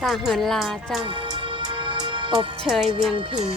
ตาเหินลาเจ้าอบเชยเวียงพิง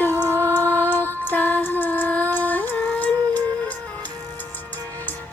ดอกตาเหิน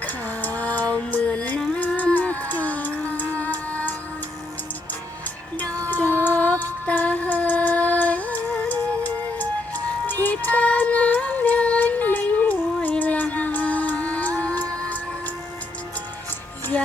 ขาวเหมือนน้ำค้างดอกตาเหินที่ตา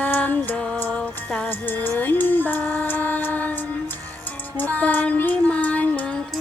ายามดอกตาเหินบานหุบปานวิมานเมืองเท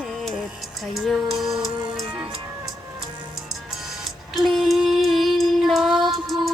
พขยงกลิ่นดอกหอ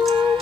ม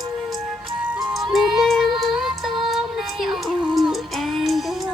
มีแมงหาตอมที่อ้อมแอนเดล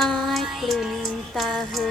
อายกลิ่นตาเหิ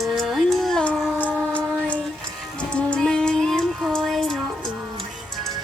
น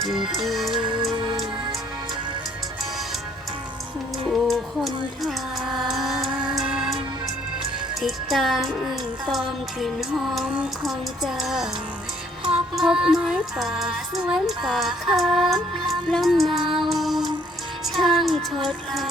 ผู้คนทางติดตามอึ่งตอมกลิ่นหอมของเจ้าพบไม้ป่าสวนป่าข้ามลำเนาช่างชดเขา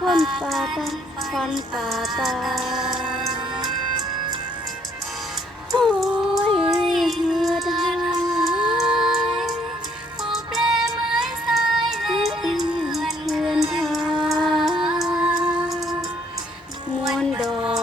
คนป่าตาฟันป่าตา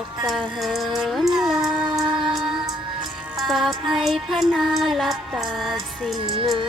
อกตาเหินลาป่าไผ่พนาลับตาสิ่งงา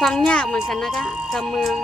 ฟังยากเหมือนกันนะคะกำเมือง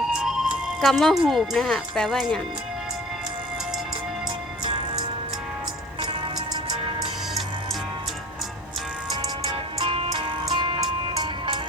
กำว่าหูบนะฮะแปลว่าอย่าง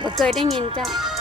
บ่เคยได้ยินจ้ะ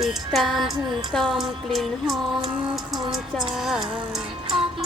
ติดตามพึ่งตอมกลิ่นหอมของเจ้า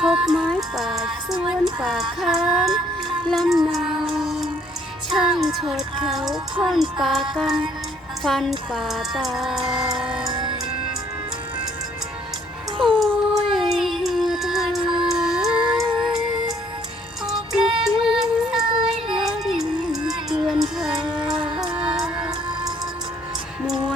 พบไม้ป่าสวนป่าค้างลำนาช่างชดเขาค้นป่ากันฟันป่าตาย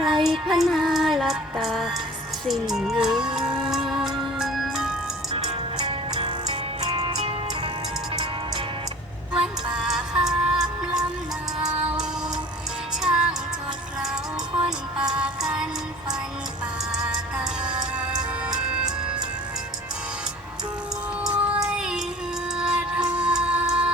ใครพนาลับตาสิ้นงาน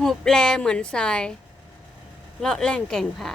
หุบแลเหมือนทรายเลาะแล่งแก่งผา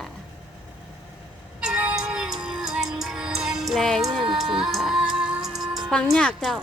แรงเหมือนแลเยื่อนคืนผาฟังยากเจ้า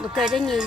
บ่เคยได้ยิน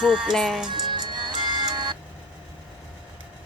หุบแล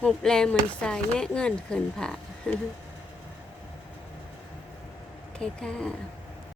หุบแลเหมือนทรายแงเงื่อนเขินผาโอเคค่ะ